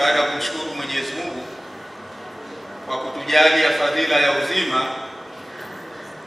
baada ya kumshukuru Mwenyezi Mungu kwa kutujalia fadhila ya uzima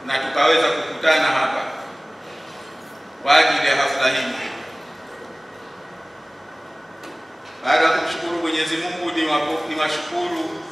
na tukaweza kukutana hapa kwa ajili ya hafla hii. Baada ya kumshukuru Mwenyezi Mungu, ni washukuru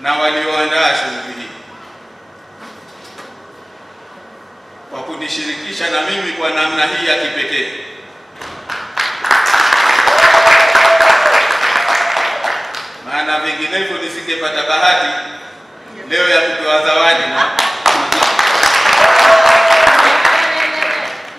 na walioandaa shughuli hii kwa kunishirikisha na mimi kwa namna hii ya kipekee. Nisingepata bahati leo ya kupewa zawadi na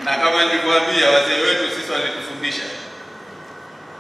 na kama nilivyowaambia wazee wetu sisi walitufundisha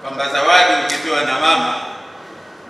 kwamba zawadi ukipewa na mama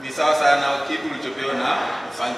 ni sawa sana na kitu ulichopewa na mfalme.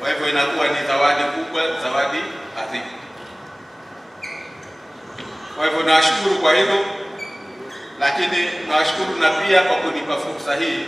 Kwa hivyo inakuwa ni zawadi kubwa, zawadi adhimu. Kwa hivyo nawashukuru kwa hilo, lakini nawashukuru na pia kwa kunipa fursa hii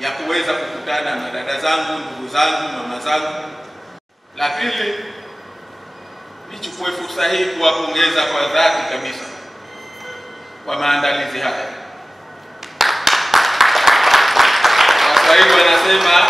ya kuweza kukutana na dada zangu, ndugu zangu, mama zangu. La pili, nichukue fursa hii kuwapongeza kwa dhati kabisa kwa maandalizi haya. Waswahili wanasema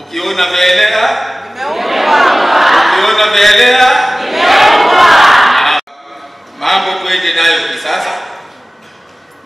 ukiona vyaelea ukiona vyaelea mambo tuende nayo kisasa,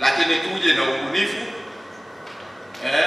lakini tuje na ubunifu eh,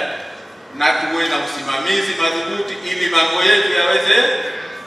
na tuwe na usimamizi madhubuti ili mambo yetu yaweze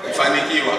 kufanikiwa.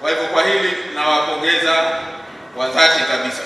Kwa hivyo, kwa hili nawapongeza kwa dhati kabisa.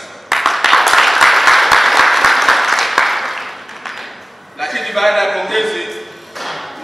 Lakini baada ya pongezi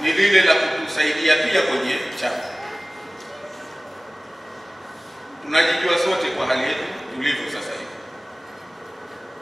ni lile la kutusaidia pia kwenye chama. Tunajijua sote kwa hali yetu tulivyo sasa hivi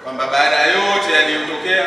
kwamba baada ya yote yaliyotokea,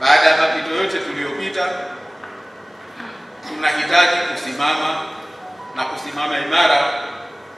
baada ya mapito yote tuliyopita, tunahitaji kusimama na kusimama imara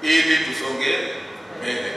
ili tusonge mbele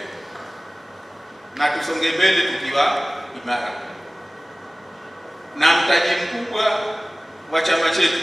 na tusonge mbele tukiwa imara na mtaji mkubwa wa chama chetu,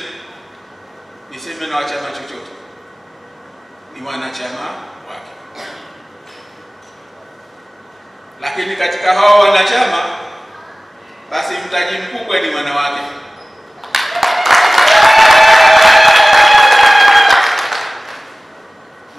niseme na wachama chochote, ni wanachama wake. Lakini katika hao wanachama, basi mtaji mkubwa ni wanawake.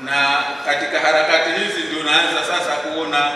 Na katika harakati hizi ndio naanza sasa kuona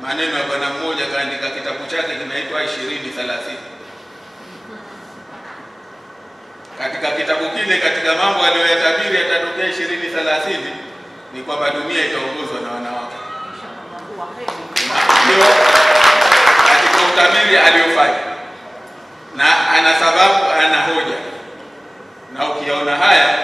maneno ya bwana mmoja kaandika kitabu chake kinaitwa ishirini thelathini katika kitabu kile, katika mambo aliyoyatabiri yatatokea ishirini thelathini ni kwamba dunia itaongozwa na wanawake. Utabiri aliyofanya, na ana sababu, ana hoja, na ukiyaona haya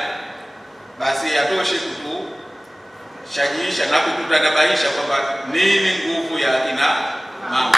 basi yatoshe kutushajiisha na kututanabahisha kwamba nini nguvu ya akina mama.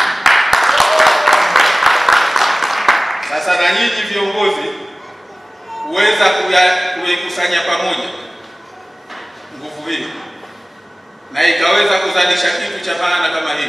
Sasa na nyinyi viongozi kuweza kuikusanya pamoja nguvu hii? Na ikaweza kuzalisha kitu cha maana kama hii,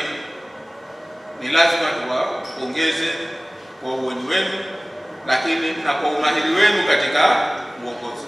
ni lazima tuwapongeze kwa uoni wenu, lakini na kwa umahiri wenu katika uongozi.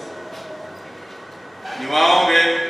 Niwaombe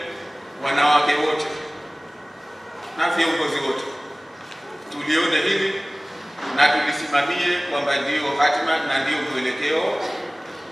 wanawake wote na viongozi wote tulione hili na tulisimamie kwamba ndiyo hatima na ndiyo mwelekeo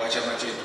wa chama chetu.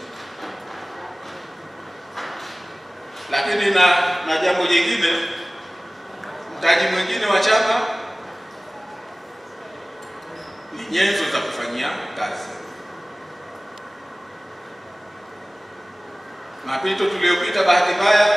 Lakini na na jambo jingine, mtaji mwingine wa chama ni nyenzo za kufanyia kazi. Mapito tuliyopita, bahati mbaya,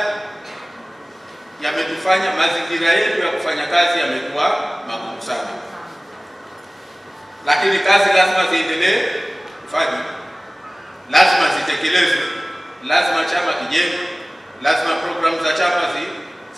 yametufanya mazingira yetu ya kufanya kazi yamekuwa magumu sana, lakini kazi lazima ziendelee kufanywa. Lazima zitekelezwe, lazima chama kijengwe, lazima programu za chama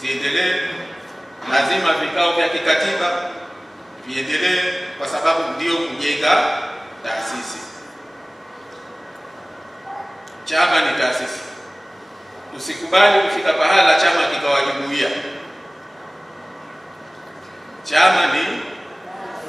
ziendelee, lazima vikao vya kikatiba viendelee, kwa sababu ndio kujenga taasisi. Chama ni taasisi, usikubali kufika pahala chama kikawa jumuiya. Chama ni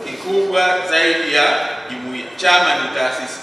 kikubwa zaidi ya jumuiya. Chama ni taasisi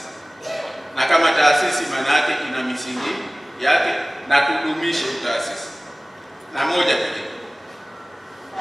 na kama taasisi maana yake ina misingi yake, na kudumisha utaasisi na moja pekee.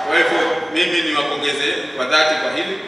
Kwa hivyo mimi niwapongeze kwa dhati kwa hili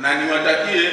na niwatakie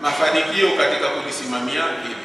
mafanikio katika kulisimamia hili.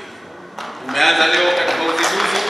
Umeanza leo katika uzinduzi,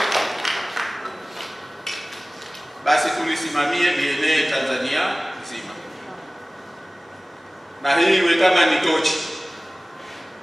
basi tulisimamie lienee Tanzania nzima, na hii iwe kama ni tochi,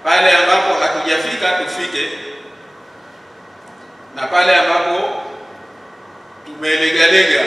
pale ambapo hatujafika tufike, na pale ambapo tumelegalega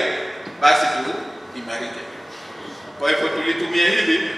basi tuimarike. Kwa hivyo tulitumia hivi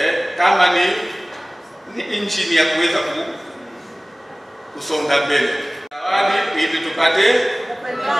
eh, kama ni, ni injini ya kuweza ku, kusonga mbele zawadi ili tupate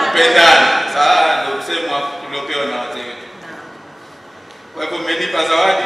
kupendana. Sasa ndio msemo tuliopewa na wazee wetu. Kwa hivyo mmenipa zawadi,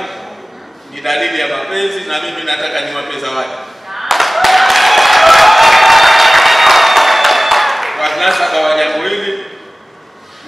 ni dalili ya mapenzi, na mimi nataka niwape zawadi kwa nasaba wa jambo hili.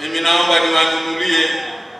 Mimi naomba niwanunulie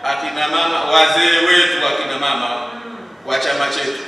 akina mama, wazee wetu akina mama wa chama chetu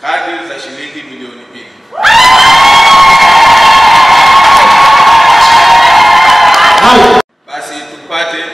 kadi za shilingi milioni mbili. Basi tupate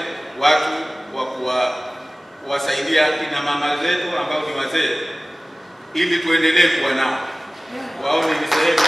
watu wa kuwa kuwasaidia kina mama zetu ambao ni wazee, ili tuendelee kuwa nao, waone ni sehemu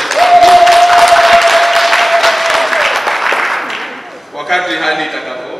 wakati hali itakapo.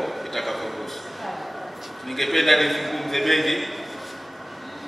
Ningependa nizungumze mengi,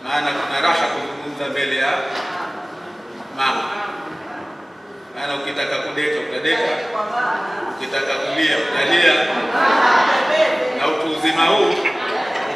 maana kuna raha kuzungumza mbele ya mama, maana ukitaka kudeka utadeka, ukitaka kulia utalia, na utu uzima huu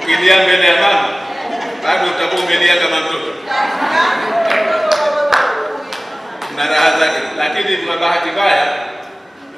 ukilia mbele ya mama bado utakuwa umelia kama mtoto. Na raha zake, lakini kwa bahati mbaya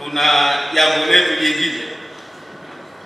tuna jambo letu jingine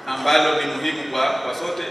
ambalo ni muhimu kwa, kwa sote,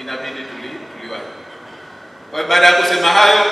inabidi tuli, tuliwahi. Kwa hiyo baada ya kusema hayo,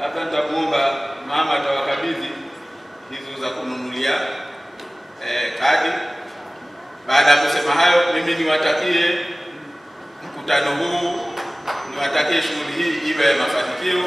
labda nitamuomba mama atawakabidhi hizo za kununulia eh, kadi. Baada ya kusema hayo, mimi niwatakie mkutano huu, niwatakie shughuli hii iwe ya mafanikio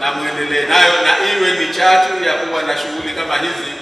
na mwendelee nayo na iwe ni chachu ya kuwa na shughuli kama hizi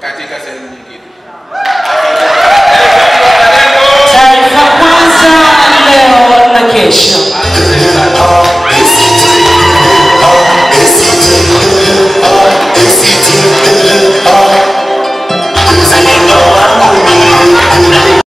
katika sehemu nyingine.